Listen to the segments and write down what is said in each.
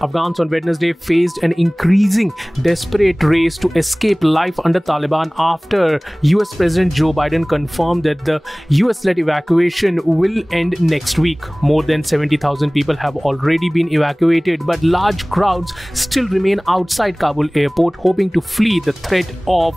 Afghans on Wednesday faced an increasing desperate race to escape life under Taliban after US President Joe Biden confirmed that the US led evacuation will end next week. More than 70,000 people have already been evacuated, but large crowds still remain outside Kabul airport hoping to flee the threat of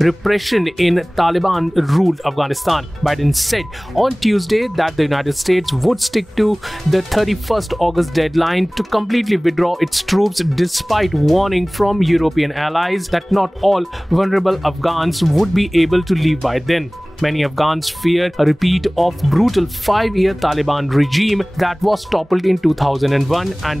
repression in Taliban ruled Afghanistan. Biden said on Tuesday that the United States would stick to the 31st August deadline to completely withdraw its troops despite warning from European allies that not all vulnerable Afghans would be able to leave by then. Many Afghans fear a repeat of brutal five-year Taliban regime that was toppled in 2001 and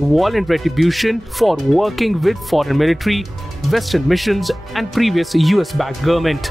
violent retribution for working with foreign military, Western missions and previous US-backed government.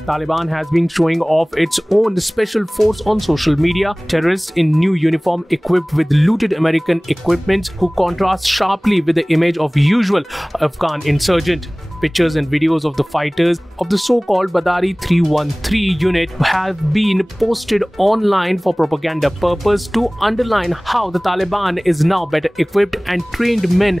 Taliban has been showing off its own special force on social media. Terrorists in new uniform equipped with looted American equipment who contrast sharply with the image of usual Afghan insurgent. Pictures and videos of the fighters of the so-called Badri 313 unit have been posted online for propaganda purpose to underline how the Taliban is now better equipped and trained men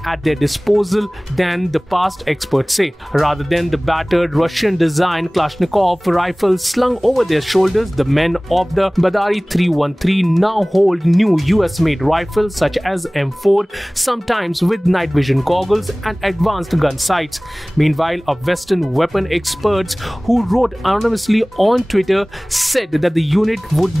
at their disposal than the past experts say. Rather than the battered Russian-designed Kalashnikov rifles slung over their shoulders, the men of the Badri 313 now hold new US-made rifles such as M4, sometimes with night vision goggles and advanced gun sights. Meanwhile, a Western weapon experts who wrote anonymously on Twitter said that the unit would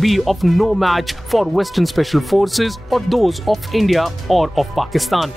be of no match for Western special forces or those of India or of Pakistan.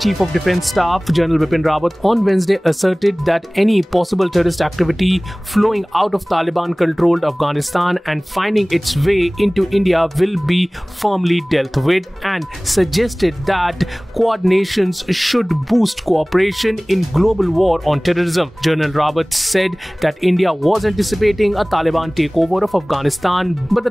Chief of Defense Staff General Bipin Rawat on Wednesday asserted that any possible terrorist activity flowing out of Taliban controlled Afghanistan and finding its way into India will be firmly dealt with and suggested that Quad nations should boost cooperation in global war on terrorism. General Rawat said that India was anticipating a Taliban takeover of Afghanistan, but the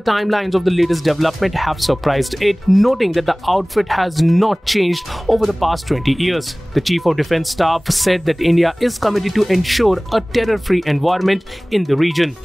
timelines of the latest development have surprised it, noting that the outfit has not changed over the past 20 20 years. The Chief of Defense Staff said that India is committed to ensure a terror-free environment in the region.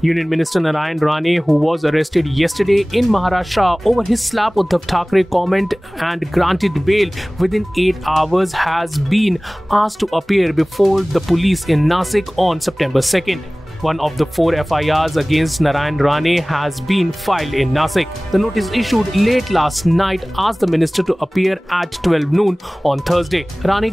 Union Minister Narayan Rane, who was arrested yesterday in Maharashtra over his slap Uddhav Thackeray comment and granted bail within 8 hours, has been asked to appear before the police in Nasik on September 2nd. One of the four FIRs against Narayan Rane has been filed in Nasik. The notice issued late last night asked the minister to appear at 12 noon on Thursday. Rane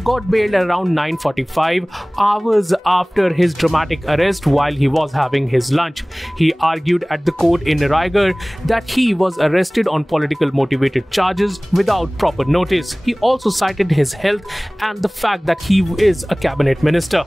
got bailed around 9.45 hours after his dramatic arrest while he was having his lunch. He argued at the court in Raigad that he was arrested on political motivated charges without proper notice. He also cited his health and the fact that he is a cabinet minister.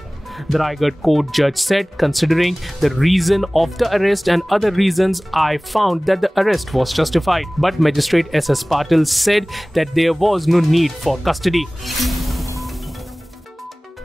The Raigad court judge said, considering the reason of the arrest and other reasons, I found that the arrest was justified. But Magistrate S.S. Patil said that there was no need for custody.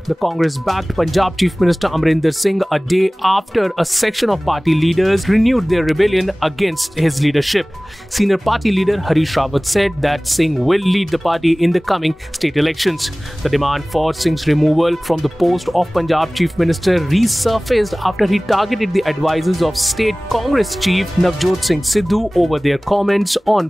The Congress-backed Punjab Chief Minister Amarinder Singh a day after a section of party leaders renewed their rebellion against his leadership. Senior party leader Harish Rawat said that Singh will lead the party in the coming state elections. The demand for Singh's removal from the post of Punjab Chief Minister resurfaced after he targeted the advisors of State Congress Chief Navjot Singh Sidhu over their comments on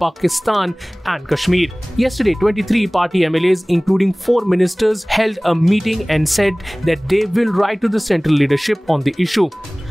Pakistan and Kashmir. Yesterday, 23 party MLAs, including four ministers, held a meeting and said that they will write to the central leadership on the issue.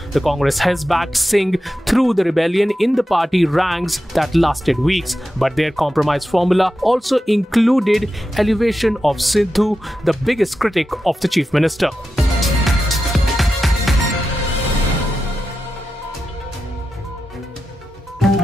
The Congress has backed Singh through the rebellion in the party ranks that lasted weeks, but their compromise formula also included elevation of Sidhu, the biggest critic of the chief minister.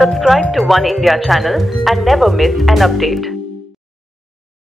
Subscribe to Oneindia channel and never miss an update.